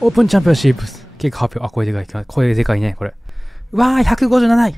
オープンチャンピオンシップス結果発表。あ、声でかい。声でかいね、これ。うわー、157位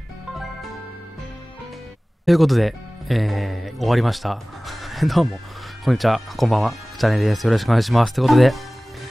ということで、えー、終わりました。どうも、こんにちは、こんばんは、チャンネルです。よろしくお願いします。ということで、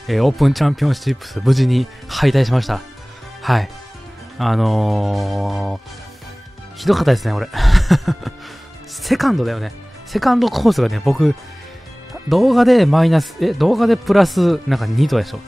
えー、オープンチャンピオンシップス無事に敗退しました。はい。あのー、ひどかったですね、俺。セカンドだよね。セカンドコースがね、僕、動画でマイナス、え、動画でプラス、なんか2とでしょ。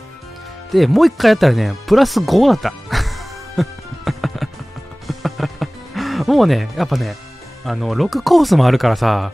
で、もう一回やったらね、プラス5だった。もうね、やっぱね、あの、6コースもあるからさ、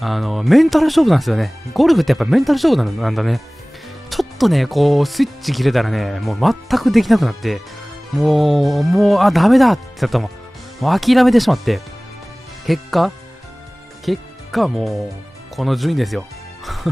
あの、メンタル勝負なんですよね。ゴルフってやっぱメンタル勝負なんだね。ちょっとね、こう、スイッチ切れたらね、もう全くできなくなって、もう、もう、あ、ダメだってやったもん。もう諦めてしまって、結果、結果もう、この順位ですよ。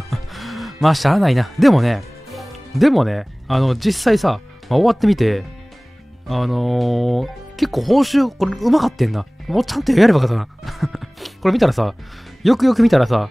まあ、しゃあないな。でもね、でもね、あの、実際さ、まあ、終わってみて、あのー結構報酬、これうまかってんな。もうちゃんとやればよかったな。これ見たらさ、よくよく見たらさ、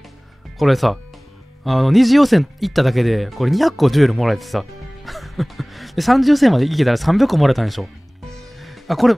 これさ、あの、二次予選行っただけで、これ200個ジュエルもらえてさ、で、3次予選まで行けたら300個もらえたんでしょ。あ、これ、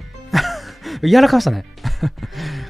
やらかしたね。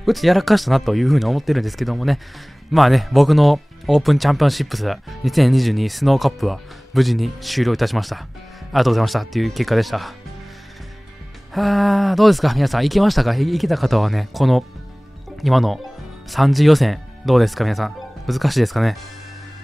こっちやらかしたなというふうに思ってるんですけどもね。まあね、僕のオープンチャンピオンシップス2022スノーカップは無事に終了いたしました。ありがとうございましたっていう結果でした。はあ、どうですか？皆さん、いけましたか？いいけた方はね、この、今の3次予選、どうですか？皆さん。難しいですかね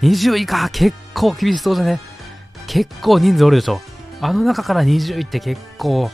?20 位か結構厳しそうだね？結構人数おるでしょ？あの中から20位って結構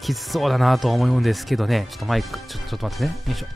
きつそうだなとは思うんですけどね。ちょっとマイク、ちょちょっと待ってね。よいしょ。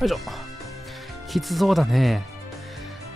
よいしょ。きつそうだね。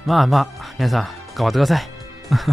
まあまあ、皆さん、頑張ってください。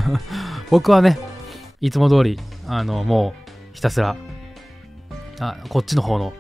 僕はね、いつも通り、あの、もう、ひたすら、あ、こっちの方の、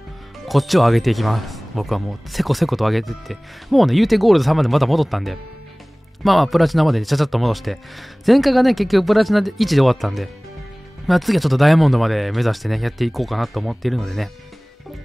こっちを上げていきます。僕はもう、せこせこと上げてって、もうね、言うてゴールド3までまた戻ったんで、まあまあ、プラチナまでちゃちゃっと戻して、前回がね、結局プラチナで1で終わったんで、まあ次はちょっとダイヤモンドまで目指してね、やっていこうかなと思っているのでね、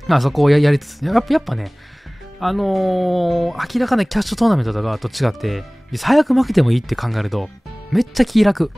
まあそこをややりつつ、やっぱやっぱね、あのー明らかなキャッシュトーナメントとかと違って、最悪負けてもいいって考えると、めっちゃ気楽。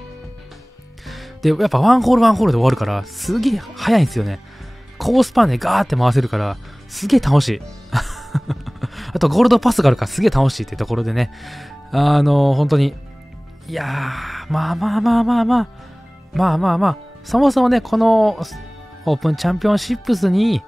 で、やっぱワンホールワンホールで終わるから、すげえ早いんですよね。高スパンでガーって回せるから、すげえ楽しい。あと、ゴールドパスがあるからすげえ楽しいってところでね、あのー本当に、いやー、まあまあまあまあまあ、まあまあまあ、そもそもね、このオープンチャンピオンシップスに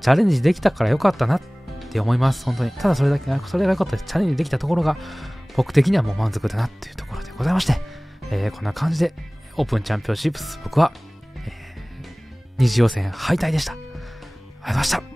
チャレンジできたからよかったなっって思います、本当に。ただそれだけ、それが良かったです。チャレンジできたところが、僕的にはもう満足だなっていうところでございまして、えーこんな感じで、オープンチャンピオンシップス、僕は、えー二次予選敗退でした。ありがとうございました。